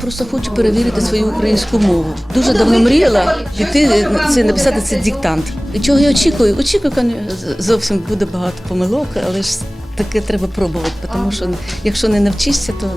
просто хочу перевірити свою українську мову. Дуже давно мріяла піти це написати цей диктант. І чого я очікую? Очікую, коні- зовсім буде багато помилок, але ж таке треба пробувати, тому що якщо не навчишся, то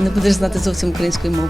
не будеш знати зовсім української мови.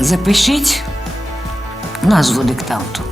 Запишіть назву диктанту.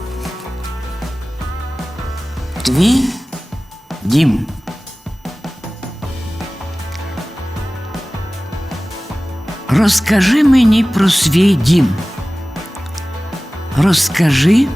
Твій дім. Розкажи мені про свій дім. Розкажи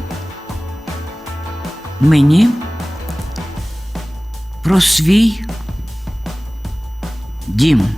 мені про свій дім.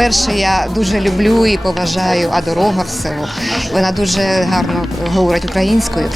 По-перше, я дуже люблю і поважаю Аду Роговцеву. Вона дуже гарно говорить українською.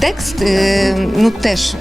Текст е, ну теж.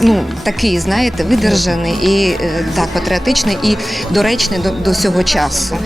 Ну, такий, знаєте, видержаний і е, так, патріотичний і доречний до, до цього часу.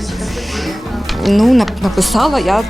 Ну, написала я,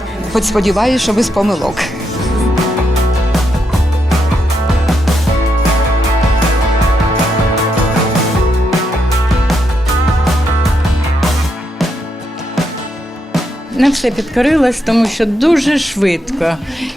сподіваюся, що без помилок. Не все підкорилось, тому що дуже швидко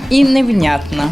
і невнятно.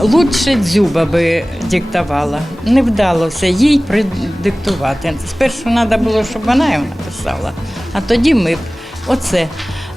Лучше дзюба би диктувала. Не вдалося їй придиктувати. Спершу треба було, щоб вона його написала, а тоді ми б оце.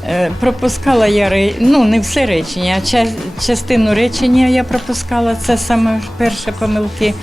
Е, Пропускала я ну не все речення, а ча- частину речення я пропускала. Це саме перші помилки.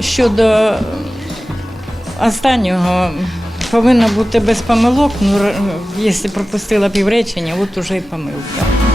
Щодо останнього повинно бути без помилок. Ну, якщо пропустила півречення, от уже й помилка.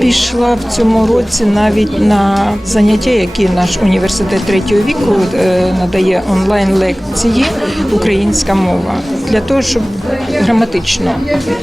Пішла в цьому році навіть на заняття, які наш університет третього віку е, надає онлайн лекції Українська мова для того, щоб граматично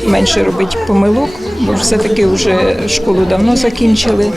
менше робити помилок, бо все-таки вже школу давно закінчили.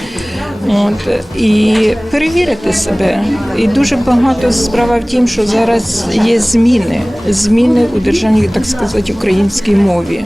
От, і перевірити себе. І дуже багато справа в тім, що зараз є зміни, зміни у державній, так сказати, українській мові.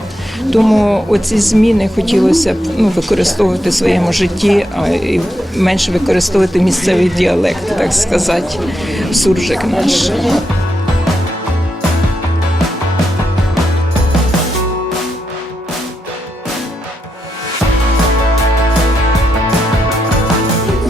Тому оці зміни хотілося б ну, використовувати в своєму житті, а і менше використовувати місцевий діалект, так сказати, суржик наш.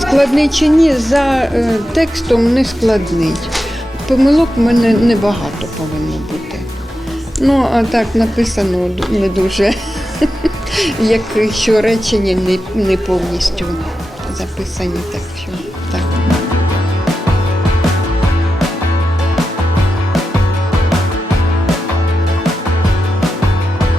Складний чи ні, за е, текстом не складний. Помилок в мене небагато повинно бути. Ну, а так написано не дуже. Якщо речення не, повністю записані, так що.